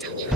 Thank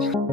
you.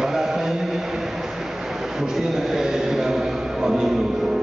Barátaim, most énekeljük el a himnuszt.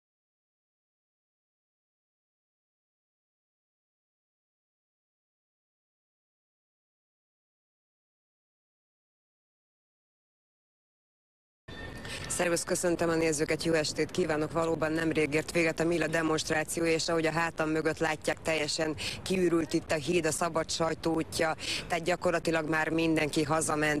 Szervusz, köszöntöm a nézőket, jó estét kívánok! Valóban nemrég ért véget a Mila demonstráció, és ahogy a hátam mögött látják, teljesen kiürült itt a híd, a szabad sajtó útja, tehát gyakorlatilag már mindenki hazament.